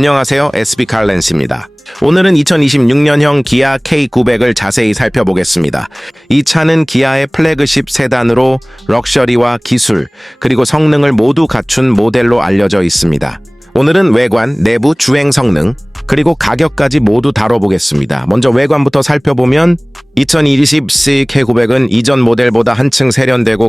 안녕하세요. SB 칼렌스입니다. 오늘은 2026년형 기아 K900을 자세히 살펴보겠습니다. 이 차는 기아의 플래그십 세단으로 럭셔리와 기술, 그리고 성능을 모두 갖춘 모델로 알려져 있습니다. 오늘은 외관, 내부 주행 성능, 그리고 가격까지 모두 다뤄보겠습니다. 먼저 외관부터 살펴보면 2020C K900은 이전 모델보다 한층 세련되고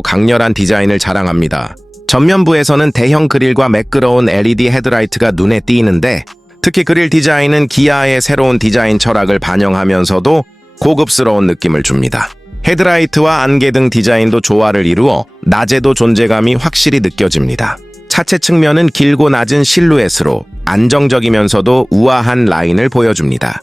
강렬한 디자인을 자랑합니다. 전면부에서는 대형 그릴과 매끄러운 LED 헤드라이트가 눈에 띄는데 특히 그릴 디자인은 기아의 새로운 디자인 철학을 반영하면서도 고급스러운 느낌을 줍니다. 헤드라이트와 안개 등 디자인도 조화를 이루어 낮에도 존재감이 확실히 느껴집니다. 차체 측면은 길고 낮은 실루엣으로 안정적이면서도 우아한 라인을 보여줍니다.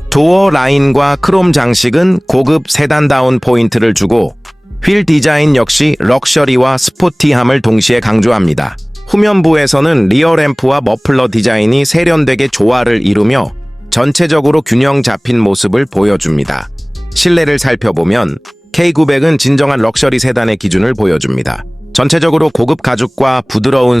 도어 라인과 크롬 장식은 고급 세단다운 포인트를 주고 휠 디자인 역시 럭셔리와 스포티함을 동시에 강조합니다. 후면부에서는 리어 램프와 머플러 디자인이 세련되게 조화를 이루며 전체적으로 균형 잡힌 모습을 보여줍니다. 실내를 살펴보면 K900은 진정한 럭셔리 세단의 기준을 보여줍니다. 전체적으로 고급 가죽과 부드러운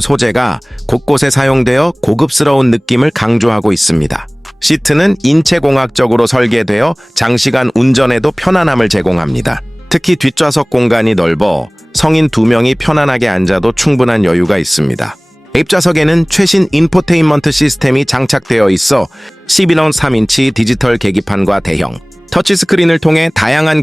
소재가 곳곳에 사용되어 고급스러운 느낌을 강조하고 있습니다. 시트는 인체공학적으로 설계되어 장시간 운전에도 편안함을 제공합니다. 특히 뒷좌석 공간이 넓어 성인 두 명이 편안하게 앉아도 충분한 여유가 있습니다. 입좌석에는 최신 인포테인먼트 시스템이 장착되어 있어 11원 3인치 디지털 계기판과 대형 터치스크린을 통해 다양한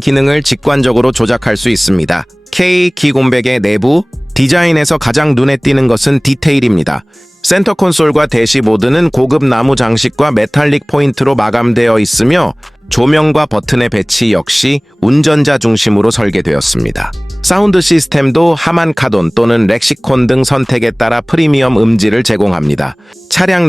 기능을 직관적으로 조작할 수 있습니다. K 기공백의 내부 디자인에서 가장 눈에 띄는 것은 디테일입니다. 센터 콘솔과 대시보드는 고급 나무 장식과 메탈릭 포인트로 마감되어 있으며 조명과 버튼의 배치 역시 운전자 중심으로 설계되었습니다. 사운드 시스템도 하만 카돈 또는 렉시콘 등 선택에 따라 프리미엄 음질을 제공합니다. 차량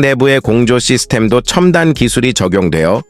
내부의 공조 시스템도 첨단 기술이 적용되어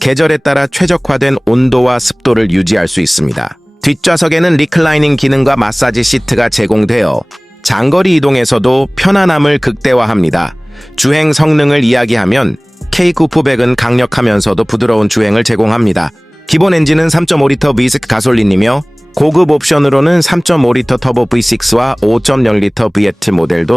계절에 따라 최적화된 온도와 습도를 유지할 수 있습니다. 뒷좌석에는 리클라이닝 기능과 마사지 시트가 제공되어 장거리 이동에서도 편안함을 극대화합니다. 주행 성능을 이야기하면 K900은 강력하면서도 부드러운 주행을 제공합니다. 기본 엔진은 3.5리터 V6 가솔린이며 고급 옵션으로는 3.5리터 터보 V6와 5.0리터 V8 모델도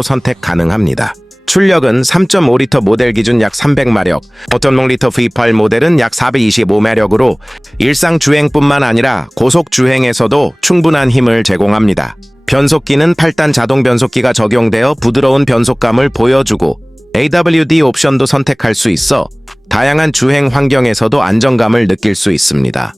선택 가능합니다. 출력은 3.5리터 모델 기준 약 300마력, 5.0리터 V8 모델은 약 425마력으로 일상 주행뿐만 아니라 고속 주행에서도 충분한 힘을 제공합니다. 변속기는 8단 자동 변속기가 적용되어 부드러운 변속감을 보여주고 AWD 옵션도 선택할 수 있어 다양한 주행 환경에서도 안정감을 느낄 수 있습니다.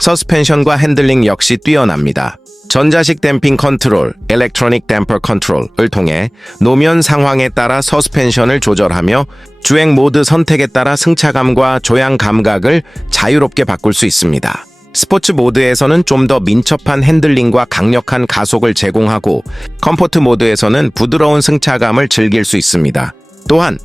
서스펜션과 핸들링 역시 뛰어납니다. 전자식 댐핑 컨트롤, 일렉트로닉 댐퍼 컨트롤을 통해 노면 상황에 따라 서스펜션을 조절하며 주행 모드 선택에 따라 승차감과 조향 감각을 자유롭게 바꿀 수 있습니다. 스포츠 모드에서는 좀 더 민첩한 핸들링과 강력한 가속을 제공하고 컴포트 모드에서는 부드러운 승차감을 즐길 수 있습니다. 또한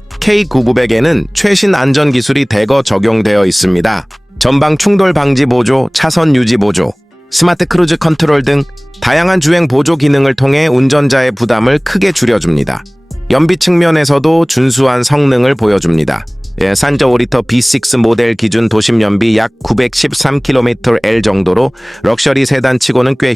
K9900에는 최신 안전 기술이 대거 적용되어 있습니다. 전방 충돌 방지 보조, 차선 유지 보조, 스마트 크루즈 컨트롤 등 다양한 주행 보조 기능을 통해 운전자의 부담을 크게 줄여줍니다. 연비 측면에서도 준수한 성능을 보여줍니다. 예, 산저 5리터 B6 모델 기준 도심 연비 약 913km/L 정도로 럭셔리 세단치고는 꽤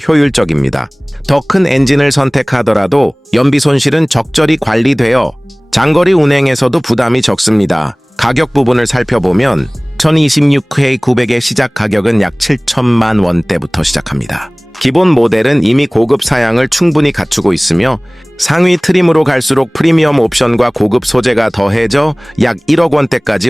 효율적입니다. 더 큰 엔진을 선택하더라도 연비 손실은 적절히 관리되어 장거리 운행에서도 부담이 적습니다. 가격 부분을 살펴보면 2026회 900의 시작 가격은 약 7천만 원대부터 시작합니다. 기본 모델은 이미 고급 사양을 충분히 갖추고 있으며 상위 트림으로 갈수록 프리미엄 옵션과 고급 소재가 더해져 약 1억 원대까지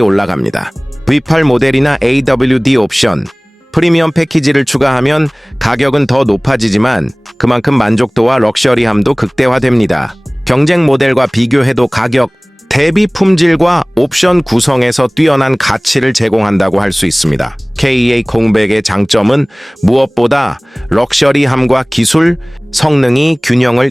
올라갑니다. V8 모델이나 AWD 옵션, 프리미엄 패키지를 추가하면 가격은 더 높아지지만 그만큼 만족도와 럭셔리함도 극대화됩니다. 경쟁 모델과 비교해도 가격, 대비 품질과 옵션 구성에서 뛰어난 가치를 제공한다고 할 수 있습니다. KEA 공백의 장점은 무엇보다 럭셔리함과 기술, 성능이 균형을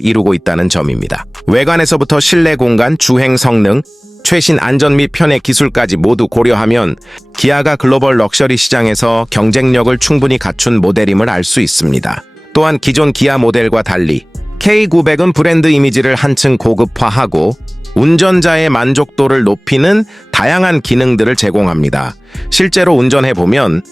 이루고 있다는 점입니다. 외관에서부터 실내 공간, 주행 성능, 최신 안전 및 편의 기술까지 모두 고려하면 기아가 글로벌 럭셔리 시장에서 경쟁력을 충분히 갖춘 모델임을 알 수 있습니다. 또한 기존 기아 모델과 달리 K900은 브랜드 이미지를 한층 고급화하고 운전자의 만족도를 높이는 다양한 기능들을 제공합니다. 실제로 운전해보면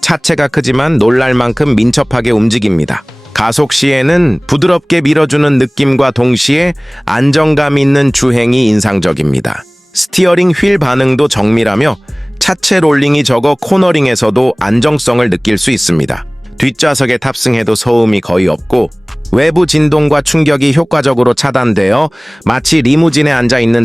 차체가 크지만 놀랄 만큼 민첩하게 움직입니다. 가속 시에는 부드럽게 밀어주는 느낌과 동시에 안정감 있는 주행이 인상적입니다. 스티어링 휠 반응도 정밀하며 차체 롤링이 적어 코너링에서도 안정성을 느낄 수 있습니다. 뒷좌석에 탑승해도 소음이 거의 없고 외부 진동과 충격이 효과적으로 차단되어 마치 리무진에 앉아 있는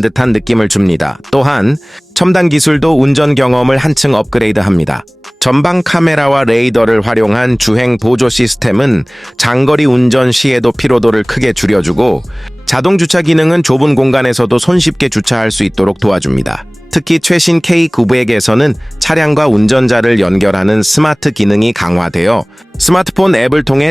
듯한 느낌을 줍니다. 또한 첨단 기술도 운전 경험을 한층 업그레이드합니다. 전방 카메라와 레이더를 활용한 주행 보조 시스템은 장거리 운전 시에도 피로도를 크게 줄여주고 자동 주차 기능은 좁은 공간에서도 손쉽게 주차할 수 있도록 도와줍니다. 특히 최신 K900에서는 차량과 운전자를 연결하는 스마트 기능이 강화되어 스마트폰 앱을 통해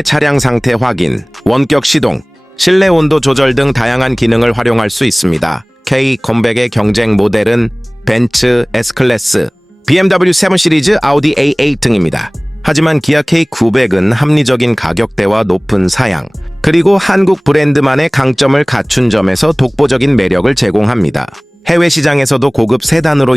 차량 상태 확인, 원격 시동, 실내 온도 조절 등 다양한 기능을 활용할 수 있습니다. K900의 경쟁 모델은 벤츠 S클래스, BMW 7 시리즈, 아우디 A8 등입니다. 하지만 기아 K900은 합리적인 가격대와 높은 사양, 그리고 한국 브랜드만의 강점을 갖춘 점에서 독보적인 매력을 제공합니다. 해외 시장에서도 고급 세단으로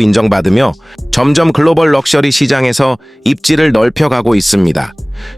인정받으며 점점 글로벌 럭셔리 시장에서 입지를 넓혀가고 있습니다.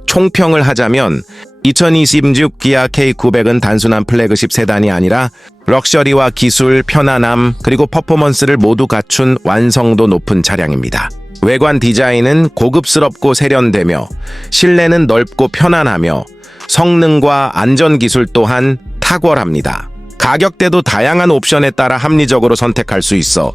총평을 하자면 2026 기아 K900은 단순한 플래그십 세단이 아니라 럭셔리와 기술, 편안함, 그리고 퍼포먼스를 모두 갖춘 완성도 높은 차량입니다. 외관 디자인은 고급스럽고 세련되며 실내는 넓고 편안하며 성능과 안전 기술 또한 탁월합니다. 가격대도 다양한 옵션에 따라 합리적으로 선택할 수 있어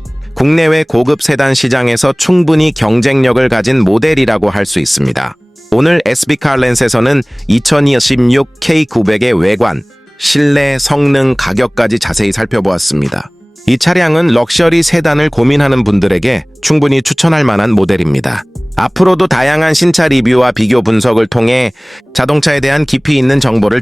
국내외 고급 세단 시장에서 충분히 경쟁력을 가진 모델이라고 할 수 있습니다. 오늘 SB카 렌스에서는 2026 K900의 외관, 실내, 성능, 가격까지 자세히 살펴보았습니다. 이 차량은 럭셔리 세단을 고민하는 분들에게 충분히 추천할 만한 모델입니다. 앞으로도 다양한 신차 리뷰와 비교 분석을 통해 자동차에 대한 깊이 있는 정보를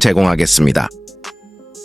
제공하겠습니다.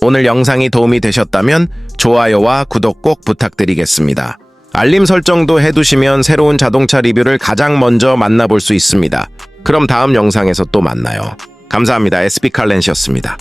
오늘 영상이 도움이 되셨다면 좋아요와 구독 꼭 부탁드리겠습니다. 알림 설정도 해두시면 새로운 자동차 리뷰를 가장 먼저 만나볼 수 있습니다. 그럼 다음 영상에서 또 만나요. 감사합니다. SB칼렌시였습니다.